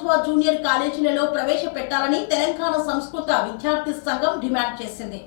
ప్రభుత్వ జూనియర్ కాలేజీలలో ప్రవేశపెట్టాలని తెలంగాణ సంస్కృత విద్యార్థి సంఘం డిమాండ్ చేసింది.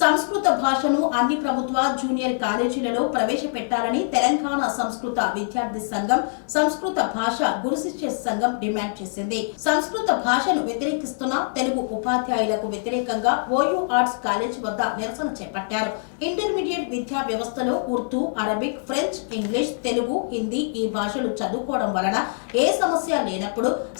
సంస్కృత భాషను అన్ని ప్రభుత్వ జూనియర్ కాలేజీలలో ప్రవేశపెట్టాలని తెలంగాణ సంస్కృత విద్యార్థి సంఘం సంస్కృత భాష గురుశిష్య సంఘం డిమాండ్ చేసింది. సంస్కృత భాషను వ్యతిరేకిస్తున్న తెలుగు ఉపాధ్యాయులకు వ్యతిరేకంగా ఓయూ ఆర్ట్స్ కాలేజ్ వద్ద నిరసన చేపట్టారు. ఇంటర్మీడియట్ విద్యా వ్యవస్థలో Urdu Arabic French English Telugu Hindi ఈ భాషలు చదువుకోవడం వలన ఏ సమస్య లేనప్పుడు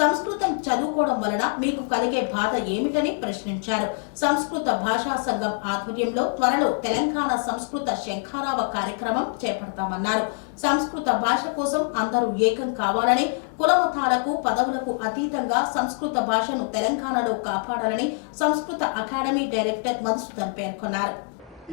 సంస్కృతం చదువుకోవడం వలన మీకు కలిగే బాధ ఏమిటని ప్రశ్నించారు. సంస్కృత భాషా సంఘం ఆధ్వర్యంలో త్వరలో తెలంగాణ సంస్కృత శంఖారావ కార్యక్రమం చేపడతామన్నారు. సంస్కృత భాష కోసం అందరూ ఏకం కావాలని కులమతాలకు పదవులకు అతీతంగా సంస్కృత భాషను తెలంగాణలో కాపాడాలని సంస్కృత అకాడమీ డైరెక్టర్ మధుసూదన్ పేర్కొన్నారు.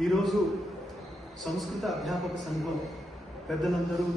ఈరోజు సంస్కృత అధ్యాపక సంఘం పెద్దలందరూ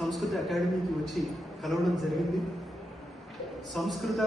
సంస్కృత అకాడమీకి వచ్చి కలవడం జరిగింది. సంస్కృత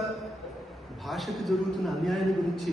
భాషకు జరుగుతున్న అన్యాయం గురించి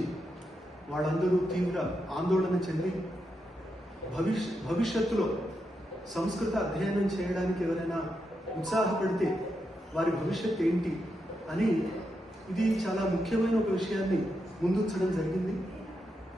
వాళ్ళందరూ తీవ్ర ఆందోళన చెంది భవిష్ భవిష్యత్తులో సంస్కృత అధ్యయనం చేయడానికి ఎవరైనా ఉత్సాహపడితే వారి భవిష్యత్ ఏంటి అని ఇది చాలా ముఖ్యమైన ఒక విషయాన్ని ముందుంచడం జరిగింది.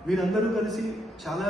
మీరందరూ కలిసి చాలా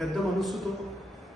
పెద్ద మనస్సుతో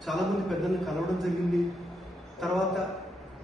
చాలామంది పెద్దలను కలవడం జరిగింది. తర్వాత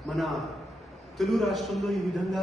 మన తెలుగు రాష్ట్రంలో ఈ విధంగా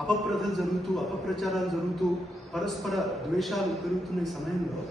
అపప్రథలు జరుగుతూ అపప్రచారాలు జరుగుతూ పరస్పర ద్వేషాలు పెరుగుతున్న సమయంలో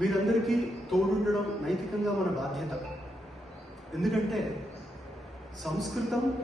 వీరందరికీ తోడుండడం నైతికంగా మన బాధ్యత. ఎందుకంటే సంస్కృతం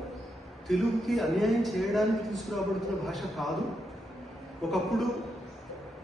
తెలుగుకి అన్యాయం చేయడానికి తీసుకురాబడుతున్న భాష కాదు. ఒకప్పుడు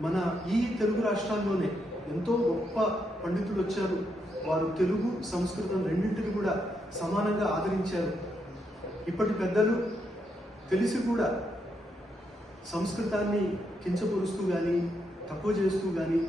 మన ఈ తెలుగు రాష్ట్రాల్లోనే ఎంతో గొప్ప పండితులు వచ్చారు. వారు తెలుగు సంస్కృతం రెండింటిని కూడా సమానంగా ఆదరించారు. ఇప్పటి పెద్దలు తెలిసి కూడా సంస్కృతాన్ని కించపరుస్తూ కానీ తక్కువ చేస్తూ కానీ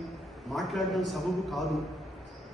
మాట్లాడడం సబబు కాదు.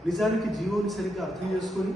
నిజానికి జీవోని సరిగ్గా అర్థం చేసుకొని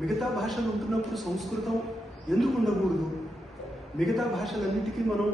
మిగతా భాషలు ఉంటున్నప్పుడు సంస్కృతం ఎందుకు ఉండకూడదు? మిగతా భాషలన్నిటికీ మనం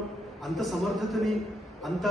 అంత సమర్థతని అంత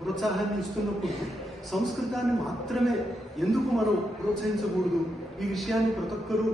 ప్రోత్సాహాన్ని ఇస్తున్నప్పుడు సంస్కృతాన్ని మాత్రమే ఎందుకు మనం ప్రోత్సహించకూడదు? ఈ విషయాన్ని ప్రతి ఒక్కరూ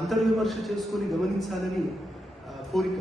అంతర్విమర్శ చేసుకొని గమనించాలని కోరిక.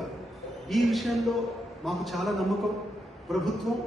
ఈ విషయంలో మాకు చాలా నమ్మకం. ప్రభుత్వం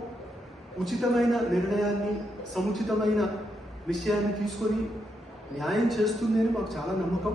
ఉచితమైన నిర్ణయాన్ని సముచితమైన విషయాన్ని తీసుకొని న్యాయం చేస్తుంది అని మాకు చాలా నమ్మకం.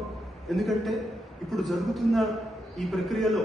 ఎందుకంటే ఇప్పుడు జరుగుతున్న ఈ ప్రక్రియలో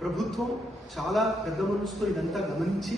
ప్రభుత్వం చాలా పెద్ద మనసుతో ఇదంతా గమనించి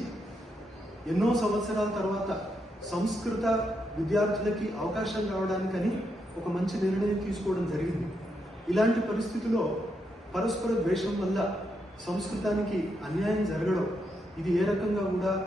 ఎన్నో సంవత్సరాల తర్వాత సంస్కృత విద్యార్థులకి అవకాశం రావడానికని ఒక మంచి నిర్ణయం తీసుకోవడం జరిగింది. ఇలాంటి పరిస్థితిలో పరస్పర ద్వేషం వల్ల సంస్కృతానికి అన్యాయం జరగడం ఇది ఏ రకంగా కూడా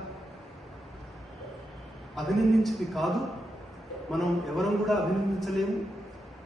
అభినందించింది కాదు. మనం ఎవరం కూడా అభినందించలేము.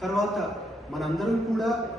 తర్వాత మనందరం కూడా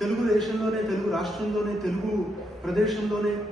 తెలుగు దేశంలోనే తెలుగు రాష్ట్రంలోనే తెలుగు ప్రదేశంలోనే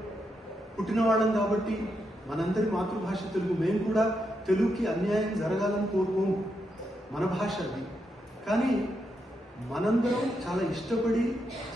పుట్టిన వాళ్ళం కాబట్టి మనందరి మాతృభాష తెలుగు. మేము కూడా తెలుగుకి అన్యాయం జరగాలని కోరుకోము. మన భాష అది. కానీ మనందరం చాలా ఇష్టపడి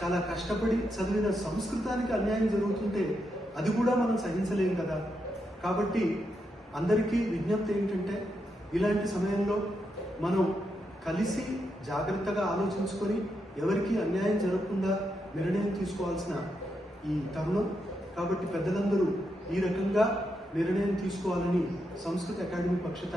చాలా కష్టపడి చదివిన సంస్కృతానికి అన్యాయం జరుగుతుంటే అది కూడా మనం సహించలేం కదా. కాబట్టి అందరికీ విజ్ఞప్తి ఏంటంటే ఇలాంటి సమయంలో మనం కలిసి జాగ్రత్తగా ఆలోచించుకొని ఎవరికి అన్యాయం జరగకుండా నిర్ణయం తీసుకోవాల్సిన ఈ తరుణం. కాబట్టి పెద్దలందరూ ఈ రకంగా నిర్ణయం తీసుకోవాలని సంస్కృత అకాడమీ పక్షత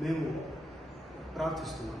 మేము ప్రార్థిస్తున్నాం.